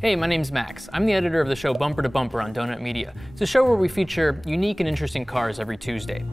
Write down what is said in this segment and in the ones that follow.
Hey, my name's Max. I'm the editor of the show Bumper to Bumper on Donut Media. It's a show where we feature unique and interesting cars every Tuesday.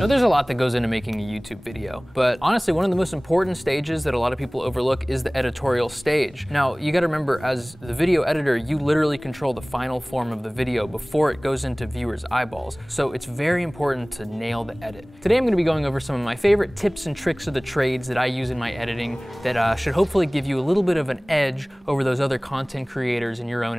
Now there's a lot that goes into making a YouTube video, but honestly one of the most important stages that a lot of people overlook is the editorial stage. Now you gotta remember as the video editor, you literally control the final form of the video before it goes into viewers' eyeballs. So it's very important to nail the edit. Today I'm gonna be going over some of my favorite tips and tricks of the trades that I use in my editing that uh, should hopefully give you a little bit of an edge over those other content creators in your own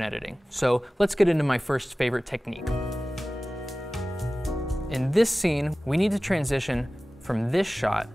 editing. So let's get into my first favorite technique. In this scene, we need to transition from this shot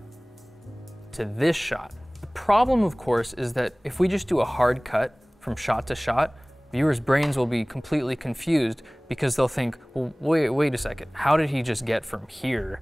to this shot. The problem, of course, is that if we just do a hard cut from shot to shot, viewers' brains will be completely confused because they'll think, well, wait, wait a second, how did he just get from here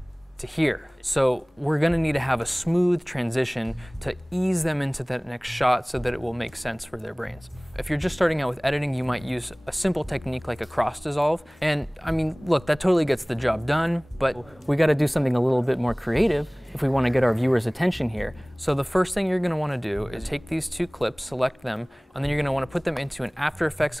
to here. So we're gonna need to have a smooth transition to ease them into that next shot so that it will make sense for their brains. If you're just starting out with editing, you might use a simple technique like a cross dissolve. And I mean, look, that totally gets the job done, but we gotta do something a little bit more creative if we wanna get our viewers' attention here. So the first thing you're gonna wanna do is take these two clips, select them, and then you're gonna wanna put them into an After Effects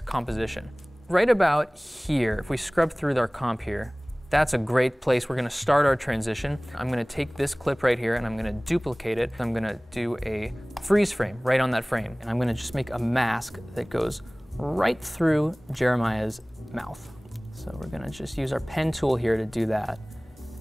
composition. Right about here, if we scrub through our comp here, that's a great place. We're gonna start our transition. I'm gonna take this clip right here and I'm gonna duplicate it. I'm gonna do a freeze frame right on that frame. And I'm gonna just make a mask that goes right through Jeremiah's mouth. So we're gonna just use our pen tool here to do that.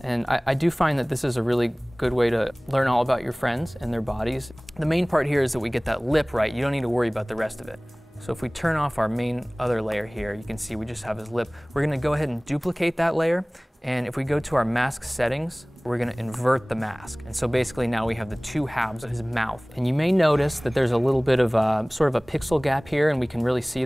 And I, I, do find that this is a really good way to learn all about your friends and their bodies. The main part here is that we get that lip right. You don't need to worry about the rest of it. So if we turn off our main other layer here, you can see we just have his lip. We're gonna go ahead and duplicate that layer. And if we go to our mask settings, we're gonna invert the mask. And so basically now we have the two halves of his mouth. And you may notice that there's a little bit of a, sort of a pixel gap here and we can really see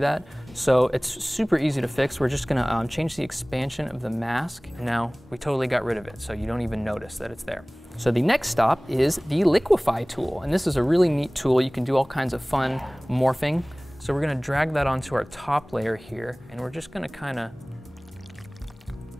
that. So it's super easy to fix. We're just gonna um, change the expansion of the mask. Now we totally got rid of it. So you don't even notice that it's there. So the next stop is the Liquify tool. And this is a really neat tool. You can do all kinds of fun morphing so we're gonna drag that onto our top layer here, and we're just gonna kinda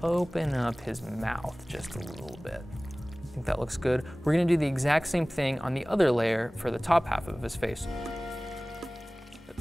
open up his mouth just a little bit. I think that looks good. We're gonna do the exact same thing on the other layer for the top half of his face.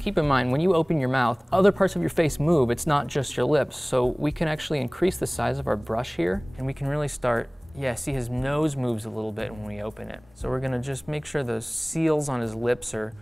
keep in mind, when you open your mouth, other parts of your face move, it's not just your lips. So we can actually increase the size of our brush here, and we can really start yeah, see his nose moves a little bit when we open it. So we're gonna just make sure those seals on his lips are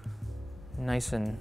nice and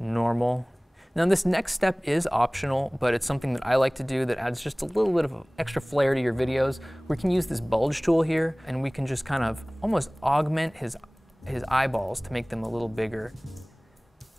normal. Now this next step is optional, but it's something that I like to do that adds just a little bit of extra flair to your videos. We can use this bulge tool here and we can just kind of almost augment his, his eyeballs to make them a little bigger.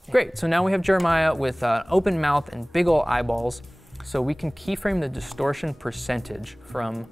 Great, so now we have Jeremiah with uh, open mouth and big ol' eyeballs. So we can keyframe the distortion percentage from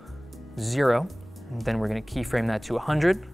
zero, and then we're gonna keyframe that to 100,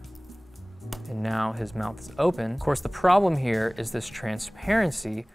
and now his mouth is open. Of course, the problem here is this transparency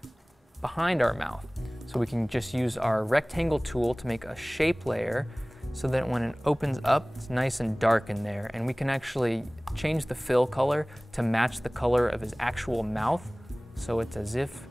behind our mouth. So we can just use our rectangle tool to make a shape layer so that when it opens up, it's nice and dark in there. And we can actually change the fill color to match the color of his actual mouth. So it's as if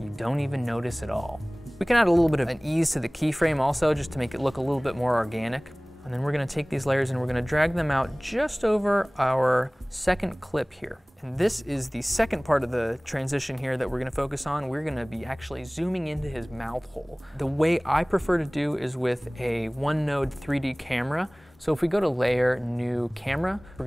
you don't even notice at all. We can add a little bit of an ease to the keyframe also, just to make it look a little bit more organic. And then we're gonna take these layers and we're gonna drag them out just over our second clip here. And this is the second part of the transition here that we're gonna focus on. We're gonna be actually zooming into his mouth hole. The way I prefer to do is with a one node 3D camera. So if we go to layer, new camera, we're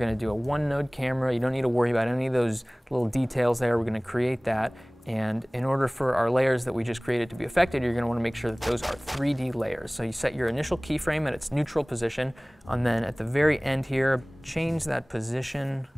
gonna do a one node camera. You don't need to worry about any of those little details there. We're gonna create that. And in order for our layers that we just created to be affected, you're gonna wanna make sure that those are 3D layers. So you set your initial keyframe at its neutral position, and then at the very end here, change that position.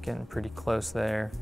Getting pretty close there.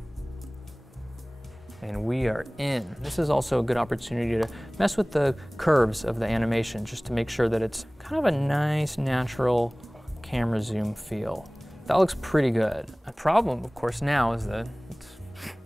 And we are in. This is also a good opportunity to mess with the curves of the animation, just to make sure that it's kind of a nice, natural camera zoom feel. That looks pretty good. The problem, of course, now is that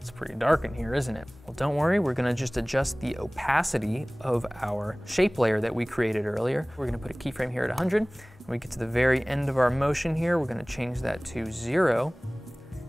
it's pretty dark in here, isn't it? Well, don't worry, we're gonna just adjust the opacity of our shape layer that we created earlier. We're gonna put a keyframe here at 100. When we get to the very end of our motion here, we're gonna change that to zero.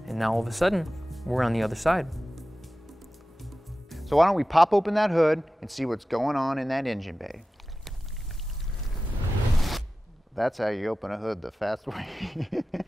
And now all of a sudden, we're on the other side. So why don't we pop open that hood and see what's going on in that engine bay. That's how you open a hood the fast way.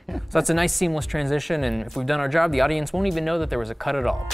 so that's a nice seamless transition, and if we've done our job, the audience won't even know that there was a cut at all.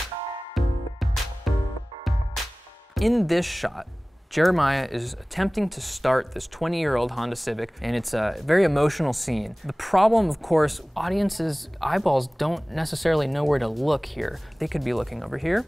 in this shot, Jeremiah is attempting to start this 20 year old Honda Civic, and it's a very emotional scene. The problem, of course, audiences' eyeballs don't necessarily know where to look here. They could be looking over here,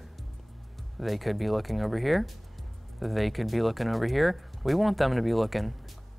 they could be looking over here, they could be looking over here. We want them to be looking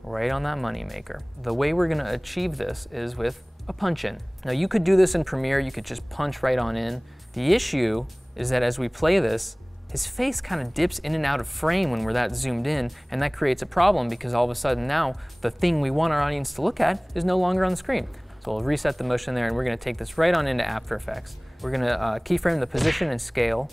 right on that moneymaker. The way we're gonna achieve this is with a punch in. Now you could do this in Premiere, you could just punch right on in. The issue is that as we play this, his face kind of dips in and out of frame when we're that zoomed in, and that creates a problem because all of a sudden now the thing we want our audience to look at is no longer on the screen. So we'll reset the motion there and we're gonna take this right on into After Effects. We're gonna uh, keyframe the position and scale.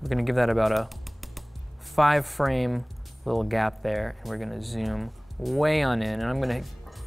We're gonna give that about a five frame little gap there, and we're gonna zoom way on in, and I'm gonna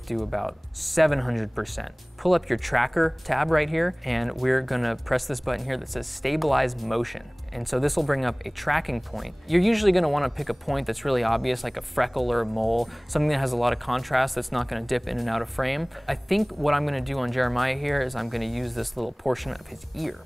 do about 700%. Pull up your tracker tab right here, and we're gonna press this button here that says stabilize motion. And so this will bring up a tracking point. You're usually gonna wanna pick a point that's really obvious, like a freckle or a mole, something that has a lot of contrast that's not gonna dip in and out of frame. I think what I'm gonna do on Jeremiah here is I'm gonna use this little portion of his ear.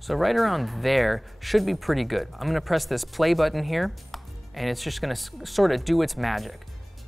So right around there should be pretty good. I'm gonna press this play button here, and it's just gonna sort of do its magic.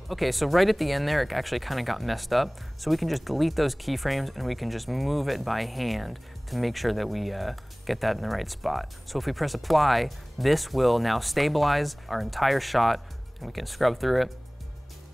Okay, so right at the end there, it actually kind of got messed up. So we can just delete those keyframes and we can just move it by hand to make sure that we uh, get that in the right spot. So if we press apply, this will now stabilize our entire shot and we can scrub through it.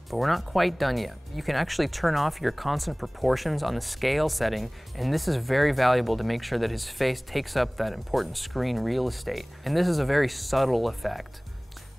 But we're not quite done yet. You can actually turn off your constant proportions on the scale setting, and this is very valuable to make sure that his face takes up that important screen real estate. And this is a very subtle effect.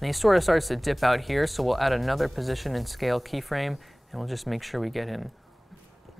And he sort of starts to dip out here, so we'll add another position and scale keyframe, and we'll just make sure we get him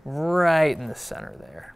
right in the center there.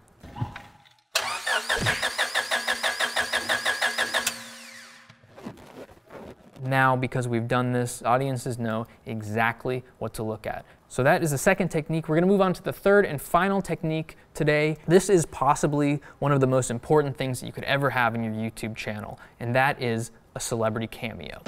Now, because we've done this, audiences know exactly what to look at. So that is the second technique. We're gonna move on to the third and final technique today. This is possibly one of the most important things that you could ever have in your YouTube channel, and that is a celebrity cameo.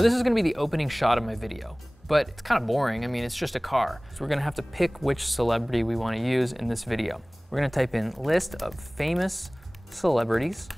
Now this is gonna be the opening shot of my video, but it's kind of boring. I mean, it's just a car. So we're gonna have to pick which celebrity we wanna use in this video. We're gonna type in list of famous celebrities.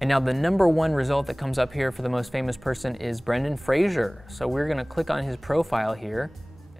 And now the number one result that comes up here for the most famous person is Brendan Fraser. So we're gonna click on his profile here.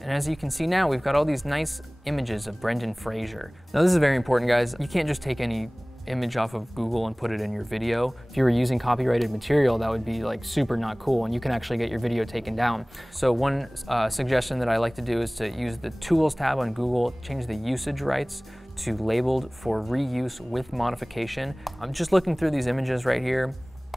And as you can see now, we've got all these nice images of Brendan Fraser. Now this is very important, guys. You can't just take any image off of Google and put it in your video. If you were using copyrighted material, that would be like super not cool and you can actually get your video taken down. So one uh, suggestion that I like to do is to use the Tools tab on Google, change the usage rights to labeled for reuse with modification. I'm just looking through these images right here.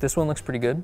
This one looks pretty good.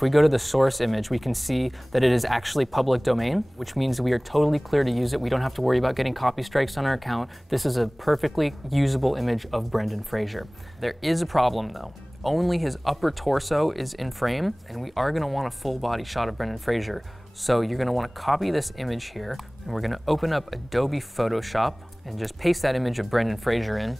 If we go to the source image, we can see that it is actually public domain, which means we are totally clear to use it. We don't have to worry about getting copy strikes on our account. This is a perfectly usable image of Brendan Fraser. There is a problem though. Only his upper torso is in frame, and we are gonna want a full body shot of Brendan Fraser. So you're gonna wanna copy this image here, and we're gonna open up Adobe Photoshop and just paste that image of Brendan Fraser in.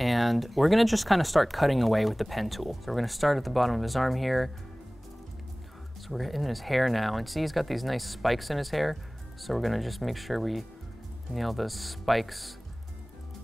And we're gonna just kind of start cutting away with the pen tool. So we're gonna start at the bottom of his arm here, so we're in his hair now, and see he's got these nice spikes in his hair. So we're gonna just make sure we nail those spikes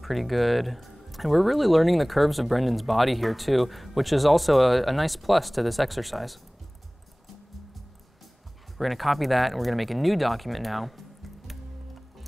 pretty good. And we're really learning the curves of Brendan's body here too, which is also a, a nice plus to this exercise. We're gonna copy that and we're gonna make a new document now.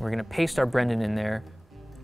We're gonna paste our Brendan in there,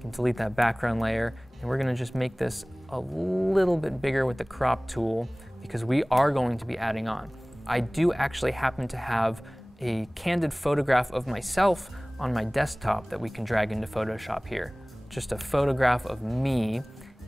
and delete that background layer, and we're gonna just make this a little bit bigger with the crop tool because we are going to be adding on. I do actually happen to have a candid photograph of myself on my desktop that we can drag into Photoshop here. Just a photograph of me.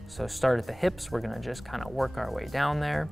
So start at the hips, we're gonna just kind of work our way down there.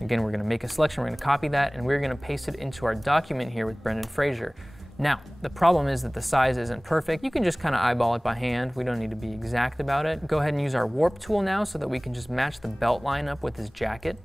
Again, we're gonna make a selection, we're gonna copy that, and we're gonna paste it into our document here with Brendan Fraser. Now, the problem is that the size isn't perfect. You can just kind of eyeball it by hand. We don't need to be exact about it. Go ahead and use our warp tool now so that we can just match the belt line up with his jacket.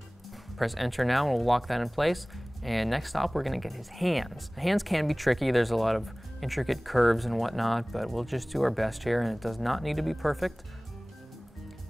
Press enter now and we'll lock that in place. And next up, we're gonna get his hands. Hands can be tricky. There's a lot of intricate curves and whatnot, but we'll just do our best here and it does not need to be perfect.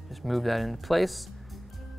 Just move that into place.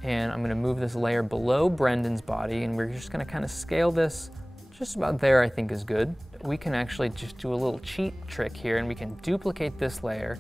And I'm gonna move this layer below Brendan's body and we're just gonna kind of scale this just about there I think is good. We can actually just do a little cheat trick here and we can duplicate this layer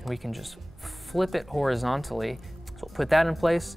and we can just flip it horizontally. So we'll put that in place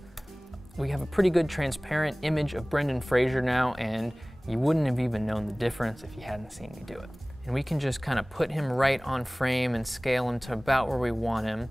We have a pretty good transparent image of Brendan Fraser now, and you wouldn't have even known the difference if you hadn't seen me do it. And we can just kind of put him right on frame and scale him to about where we want him.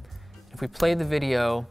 If we play the video,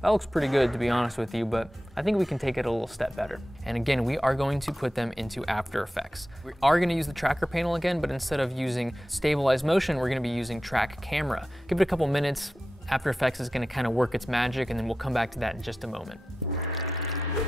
that looks pretty good to be honest with you, but I think we can take it a little step better. And again, we are going to put them into After Effects. We are gonna use the tracker panel again, but instead of using stabilized motion, we're gonna be using track camera. Give it a couple minutes, After Effects is gonna kind of work its magic, and then we'll come back to that in just a moment.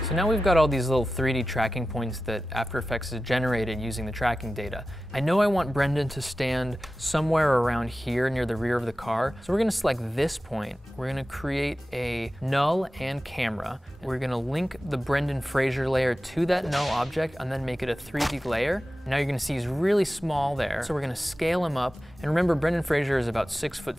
So now we've got all these little 3D tracking points that After Effects has generated using the tracking data. I know I want Brendan to stand somewhere around here near the rear of the car. So we're gonna select this point. We're gonna create a null and camera. We're gonna link the Brendan Fraser layer to that null object and then make it a 3D layer. Now you're gonna see he's really small there. So we're gonna scale him up. And remember, Brendan Fraser is about six foot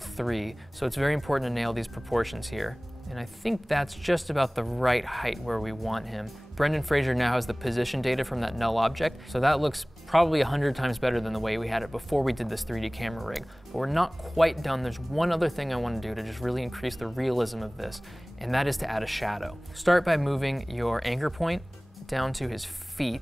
three. So it's very important to nail these proportions here. And I think that's just about the right height where we want him. Brendan Fraser now has the position data from that null object, so that looks probably 100 times better than the way we had it before we did this 3D camera rig. But we're not quite done. There's one other thing I want to do to just really increase the realism of this, and that is to add a shadow. Start by moving your anchor point down to his feet,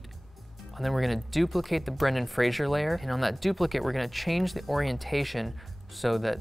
and then we're gonna duplicate the Brendan Fraser layer, and on that duplicate, we're gonna change the orientation so that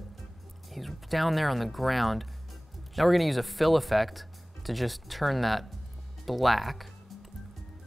he's down there on the ground, now we're gonna use a fill effect to just turn that black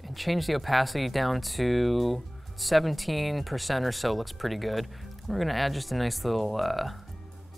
and change the opacity down to 17% or so, looks pretty good. We're gonna add just a nice little uh,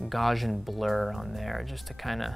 Gaussian blur on there just to kind of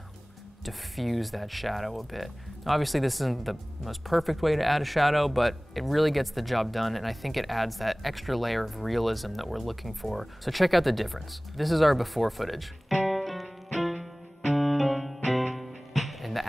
diffuse that shadow a bit. Obviously this isn't the most perfect way to add a shadow, but it really gets the job done and I think it adds that extra layer of realism that we're looking for. So check out the difference. This is our before footage.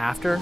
After.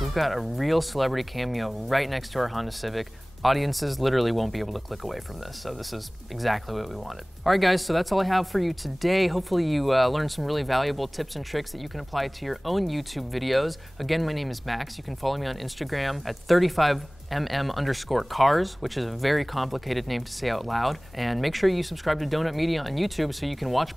We've got a real celebrity cameo right next to our Honda Civic. Audiences literally won't be able to click away from this, so this is exactly what we wanted. All right guys, so that's all I have for you today. Hopefully you uh, learned some really valuable tips and tricks that you can apply to your own YouTube videos. Again, my name is Max. You can follow me on Instagram at 35 mm underscore cars, which is a very complicated name to say out loud. And make sure you subscribe to Donut Media on YouTube so you can watch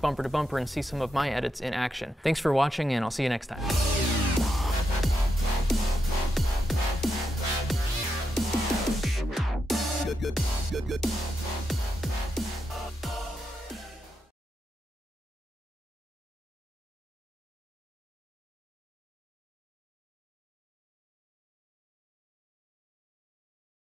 Bumper to Bumper and see some of my edits in action. Thanks for watching and I'll see you next time. good, good, good.